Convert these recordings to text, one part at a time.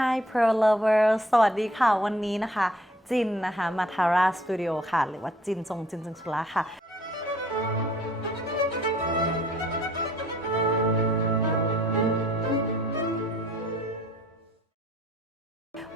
Hi Pearl Lovers สวัสดีค่ะ วันนี้นะคะ จินนะคะมาทาร่าสตูดิโอค่ะ หรือว่าจินทรงจินจึงชุละค่ะ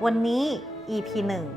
วันนี้ EP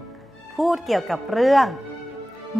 1 พูดเกี่ยวกับเรื่อง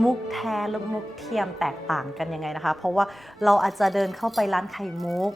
มุกแท้และมุกเทียมแตกต่างกันยังไงนะคะ เพราะว่าเราอาจจะเดินเข้าไปร้านไข่มุก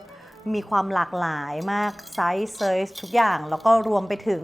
มีความหลากหลายมากไซส์เซสทุกอย่าง แล้วก็รวมไปถึง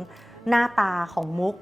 หน้าตาของมุก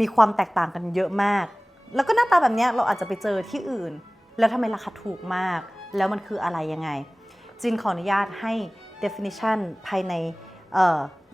มีความแตกต่างกันเยอะมาก แล้วก็หน้าตาแบบเนี้ยเราอาจจะไปเจอที่อื่น แล้วทำไมราคาถูกมาก แล้วมันคืออะไรยังไง จินขออนุญาตให้ definition ภายใน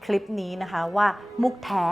คลิปนี้นะคะว่ามุกแท้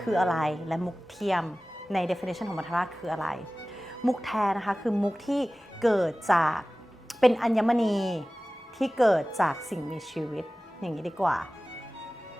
คืออะไรและมุกเทียมใน definition ของมัทราชคืออะไร มุกแท้นะคะคือมุกที่เกิดจากเป็นอัญมณี ที่เกิดจากสิ่งมีชีวิตอย่างนี้ดีกว่า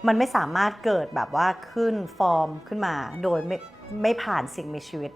มันไม่สามารถเกิดแบบว่าขึ้นฟอร์มขึ้นมา โดยไม่ไม่ผ่านสิ่งมีชีวิต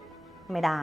ไม่ได้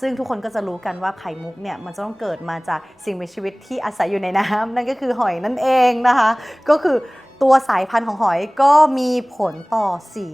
ซึ่งทุกคนก็จะรู้กันว่าไข่มุกเนี่ยมันจะต้องเกิดมาจากสิ่งมีชีวิตที่อาศัยอยู่ในน้ำนั่นก็คือหอยนั่นเองนะคะ ก็คือตัวสายพันธุ์ของหอยก็มีผลต่อสี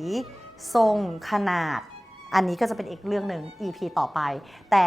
ทรงขนาด อันนี้ก็จะเป็นอีกเรื่องหนึ่ง EP ต่อไป แต่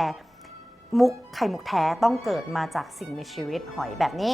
มุกไข่มุกแท้ต้องเกิดมาจากสิ่งมีชีวิตหอยแบบนี้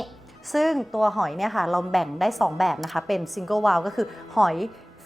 ซึ่งตัวหอยเนี่ยค่ะเราแบ่งได้ 2 แบบนะคะ เป็น single wall ก็คือหอย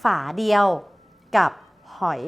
ฝาเดียวกับหอย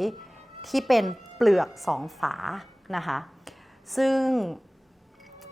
ที่เป็นเปลือก 2 ฝานะคะ ซึ่ง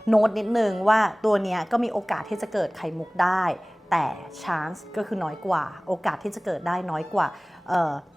โน้ตนิดนึงว่าตัวเนี้ยก็มีโอกาสที่จะเกิดไข่มุกได้ แต่ chance ก็คือน้อยกว่า โอกาสที่จะเกิดได้น้อยกว่า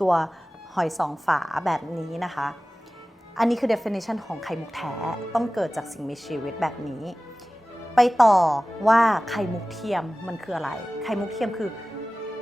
ตัวหอยสองฝาแบบนี้นะคะ อันนี้คือ definition ของไข่มุกแท้ต้องเกิดจากสิ่งมีชีวิตแบบนี้ ไปต่อว่าไข่มุกเทียมมันคืออะไร ไข่มุกเทียมคือ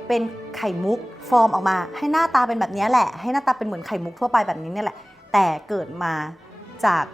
เป็นไข่มุกฟอร์มออกมา ให้หน้าตาเป็นแบบนี้แหละ ให้หน้าตาเป็นเหมือนไข่มุกทั่วไปแบบนี้เนี่ยแหละ แต่เกิดมาจาก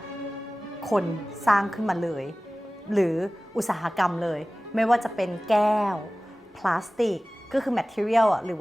คนสร้างขึ้นมาเลย หรืออุตสาหกรรมเลย ไม่ว่าจะเป็นแก้ว พลาสติก ก็คือ material อะหรือ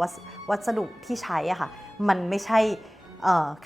วัสดุที่ใช้อะค่ะ มันไม่ใช่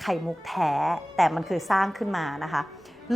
ไข่มุกแท้แต่มันคือสร้างขึ้นมานะคะ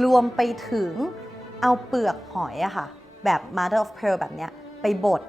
รวมไปถึงเอาเปลือกหอยอะค่ะ แบบ mother of pearl แบบเนี้ยไปบด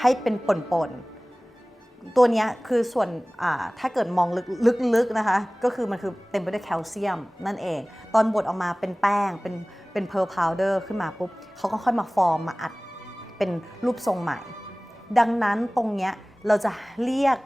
ให้เป็นป่นๆ ตัวเนี้ยคือส่วนถ้าเกิดมองลึกลึกๆนะคะ ก็คือมันคือเต็มไปด้วยแคลเซียมนั่นเอง ตอนบดออกมาเป็นแป้ง เป็นเป็น pearl powder ขึ้นมาปุ๊บเขาก็ค่อยมาฟอร์มมาอัดเป็นรูปทรงใหม่ ดังนั้นตรงเนี้ยเราจะเรียก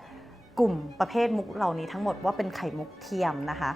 กลุ่มประเภทมุกเหล่านี้ทั้งหมดว่าเป็นไข่มุกเทียมนะคะ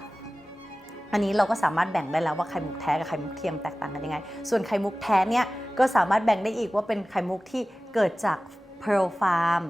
อันนี้เราก็สามารถแบ่งได้แล้วว่าไข่มุกแท้กับไข่มุกเทียมแตกต่างกันยังไง ส่วนไข่มุกแท้เนี่ยก็สามารถแบ่งได้อีกว่าเป็นไข่มุกที่เกิดจาก Pearl Farm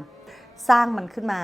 สร้างมันขึ้นมา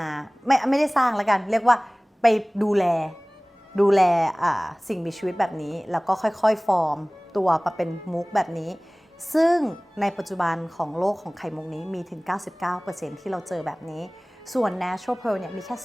ไม่ไม่ได้สร้างแล้วกัน เรียกว่าไปดูแลดูแลสิ่งมีชีวิตแบบนี้ แล้วก็ค่อยๆ ฟอร์มตัวมาเป็นมุกแบบนี้ ซึ่งในปัจจุบันของโลกของไข่มุกนี้มีถึง 99%ที่เราเจอแบบนี้ ส่วน natural pearl เนี่ยมีแค่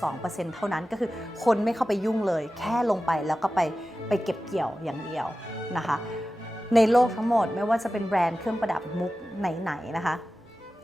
0.2%เท่านั้นก็คือคนไม่เข้าไปยุ่งเลย แค่ลงไปแล้วก็ไปไปเก็บเกี่ยวอย่างเดียวนะคะ ในโลกทั้งหมดไม่ว่าจะเป็นแบรนด์เครื่องประดับมุกไหนๆนะคะ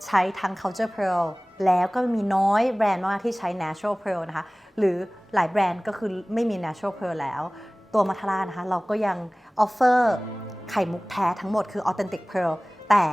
ใช้ทั้ง culture pearl แล้วก็มีน้อยแบรนด์มากที่ใช้ natural pearl นะคะ หรือหลายแบรนด์ก็คือไม่มี natural pearl แล้ว ตัวมัทรานะคะ เราก็ยัง offer ไข่มุกแท้ทั้งหมดคือ authentic pearl แต่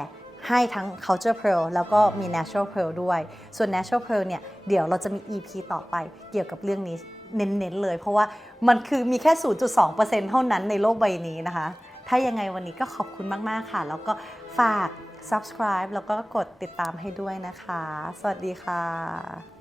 ให้ทั้ง culture pearl แล้วก็มี natural pearl ด้วย ส่วน natural pearl เนี่ย เดี๋ยวเราจะมี EP ต่อไปเกี่ยวกับเรื่องนี้เน้นๆเลย เพราะว่ามันคือมีแค่ 0.2%เท่านั้นในโลกใบนี้นะคะ ถ้ายังไงวันนี้ก็ขอบคุณมาก ๆ ค่ะ แล้วก็ฝาก subscribe แล้วก็กดติดตามให้ด้วยนะคะ สวัสดีค่ะ